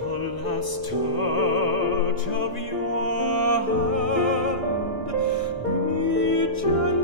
the last touch of your hand be gentle.